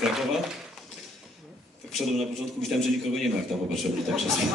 Krakowa. Tak wszedłem na początku, myślałem, że nikogo nie ma, jak tam popatrzyłem, tak czasem.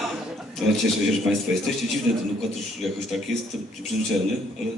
Cieszę się, że Państwo jesteście. Dziwny ten układ już jakoś tak jest, przyzwyczajony, ale...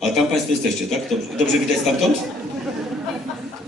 A tam Państwo jesteście, tak? Dobrze, dobrze widać stamtąd?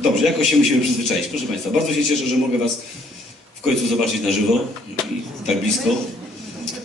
Dobrze, jakoś się musimy przyzwyczaić. Proszę Państwa, bardzo się cieszę, że mogę Was w końcu zobaczyć na żywo i tak blisko.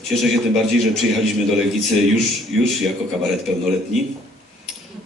Cieszę się tym bardziej, że przyjechaliśmy do Legnicy już, już jako kabaret pełnoletni.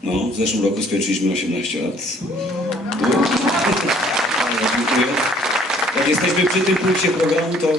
No, w zeszłym roku skończyliśmy 18 lat. Jak jesteśmy przy tym punkcie programu, to, e,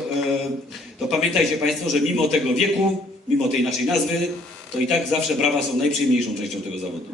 to pamiętajcie Państwo, że mimo tego wieku, mimo tej naszej nazwy, to i tak zawsze brawa są najprzyjemniejszą częścią tego zawodu.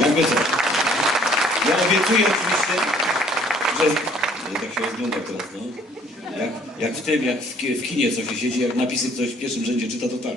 Jakby co. Ja obiecuję oczywiście, że... Tak się rozgląda teraz, no. Jak, jak w tym, jak w, w kinie coś się siedzi, jak napisy ktoś w pierwszym rzędzie czyta, to tak.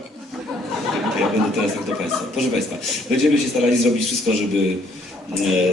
Ja będę teraz tak do Państwa. Proszę Państwa, będziemy się starali zrobić wszystko, żeby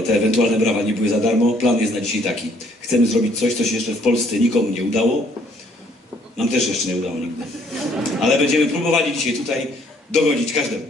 te ewentualne brawa nie były za darmo. Plan jest na dzisiaj taki. Chcemy zrobić coś, co się jeszcze w Polsce nikomu nie udało. Nam też jeszcze nie udało nigdy. Ale będziemy próbowali dzisiaj tutaj dogodzić każdemu.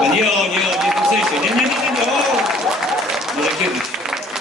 A nie o, nie o, nie w tym sensie. Nie, nie, nie, nie, nie. O! Może kiedyś.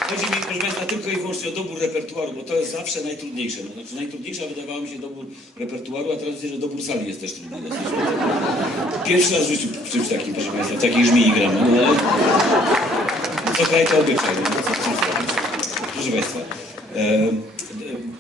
Chodzi mi, proszę Państwa, tylko i wyłącznie o dobór repertuaru, bo to jest zawsze najtrudniejsze. No, znaczy najtrudniejsza wydawało mi się dobór repertuaru, a teraz widzę, że dobór sali jest też trudny. Pierwszy raz w życiu w czymś takim, proszę Państwa, w takiej żmii gram. No, ale... Co kraj to obyczaj. No? Proszę Państwa, e,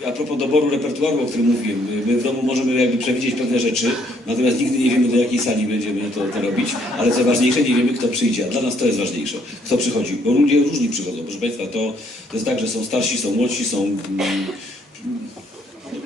a propos doboru repertuaru, o którym mówiłem, my w domu możemy jakby przewidzieć pewne rzeczy, natomiast nigdy nie wiemy, do jakiej sali będziemy to, to robić, ale co ważniejsze, nie wiemy, kto przyjdzie, a dla nas to jest ważniejsze, kto przychodzi, bo ludzie różni przychodzą, proszę Państwa, to, to jest tak, że są starsi, są młodsi, są... Mm,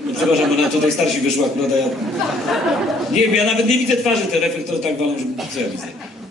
no, przepraszam, ona tutaj starsi wyszła akurat, a ja... Nie wiem, ja nawet nie widzę twarzy, te reflektory tak walą, że co ja widzę?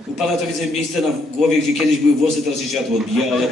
U Pana to widzę miejsce na głowie, gdzie kiedyś były włosy, teraz się światło odbija, ale,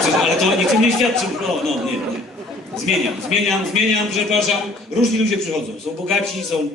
przecież- ale to niczym nie świadczy. No, no, nie, nie. Zmieniam, zmieniam, zmieniam, przepraszam. Różni ludzie przychodzą. Są bogaci, są...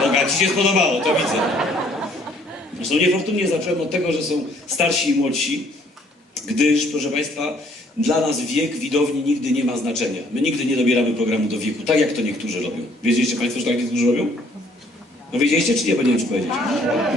Bogaci się spodobało, to widzę. Zresztą niefortunnie zacząłem od tego, że są starsi i młodsi, gdyż, proszę Państwa, dla nas wiek widowni nigdy nie ma znaczenia. My nigdy nie dobieramy programu do wieku, tak jak to niektórzy robią. Wiedzieliście Państwo, że tak niektórzy robią? No wiedzieliście, czy nie? Bo nie wiem, czy powiedzieć.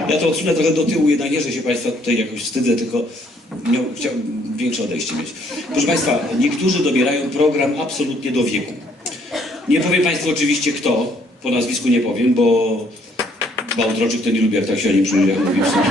Ja to odsunę trochę do tyłu, jednak nie, że się Państwa tutaj jakoś wstydzę, tylko miał, chciałbym większe odejście mieć. Proszę Państwa, niektórzy dobierają program absolutnie do wieku. Nie powiem Państwu oczywiście kto, po nazwisku nie powiem, bo Bałtroczyk to nie lubi, jak tak się o nim przy ludziach mówi. w sumie.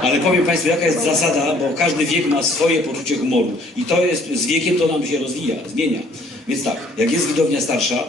Ale powiem Państwu, jaka jest zasada, bo każdy wiek ma swoje poczucie humoru. I to jest, z wiekiem to nam się rozwija, zmienia. Więc tak, jak jest widownia starsza,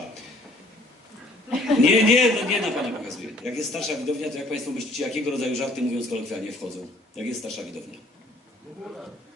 nie, nie, no nie na Pana pokazuję. Jak jest starsza widownia, to jak Państwo myślicie, jakiego rodzaju żarty, mówiąc kolokwialnie, wchodzą? Jak jest starsza widownia?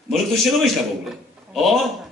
Może ktoś się domyśla w ogóle. O!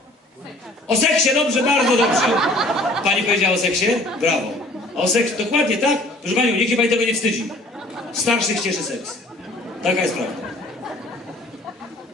O seksie, dobrze, bardzo dobrze. Pani powiedziała o seksie? Brawo. O seksie, dokładnie tak? Proszę Panią, niech się Pani tego nie wstydzi. Starszych cieszy seks. Taka jest prawda.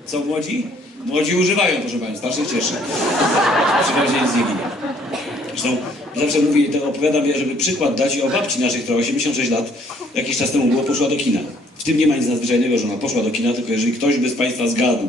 Co młodzi? Młodzi używają, proszę Pani, starszych cieszy. Przy razie nic nie ginie. Zresztą zawsze mówię, to opowiadam, ja, żeby przykład dać o babci naszej, która 86 lat jakiś czas temu było, poszła do kina. W tym nie ma nic nadzwyczajnego, że ona poszła do kina, tylko jeżeli ktoś by z Państwa zgadł,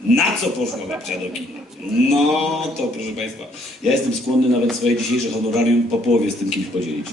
na co poszła babcia do kina. No to proszę Państwa, ja jestem skłonny nawet swoje dzisiejsze honorarium po połowie z tym kimś podzielić.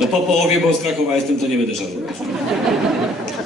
No po połowie, bo z Krakowa jestem, to nie będę szarżować.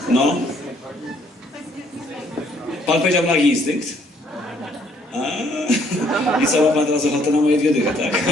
No. Pan powiedział nagi instynkt? A, I co, ma pan teraz ochotę na moje dwie dychy, tak?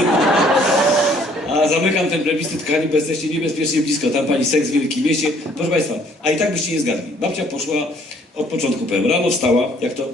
A zamykam ten plebiscyt, kochani, bo jesteście niebezpiecznie blisko. Tam pani seks w Wielkim Mieście. Proszę Państwa, a i tak byście nie zgadli. Babcia poszła od początku powiem. Rano wstała, jak to...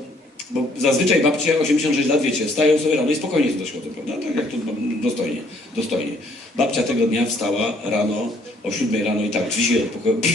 Bo zazwyczaj babcie 86 lat, wiecie, wstają sobie rano i spokojnie się doświadczą, prawda? Tak jak to no, dostojnie, dostojnie. Babcia tego dnia wstała rano, o 7 rano i tak, drzwi się pokoju...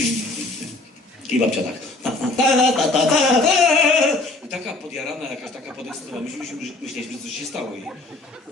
I babcia tak. Ta, ta, ta, ta, ta, ta, ta. I taka podjarana, jakaś taka podekscytowana. Myśmy myśleliśmy, że coś się stało. I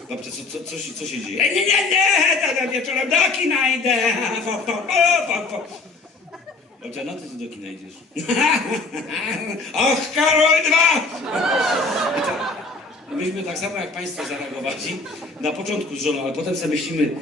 babcia, co, co, co, co się dzieje? Nie, nie, nie, nie, wieczorem do kina idę. Fa, fa. Babcia, no ty co do kina idziesz? Och, Karol dwa! Myśmy tak samo jak Państwo zareagowali na początku z żoną, ale potem sobie myślimy,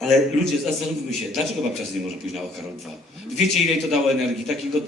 ale ludzie, zastanówmy się, dlaczego babcia nie może pójść na Okarol 2? Wiecie, ile to dało energii? Takiego,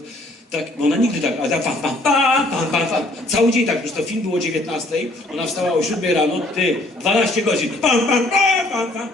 tak, bo ona nigdy tak, ale tak pam, pam, pam, pam, pam. Cały dzień tak, przecież to film było o 19, ona wstała o 7 rano, ty, 12 godzin, pam, pam, pam, pam, pam.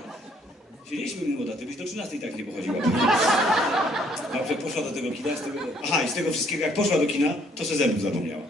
Siedzieliśmy młoda, ty byś do 13 i tak nie pochodziła. Babcia poszła do tego kina, z tego, aha, i z tego wszystkiego, jak poszła do kina, to se zębów zapomniała.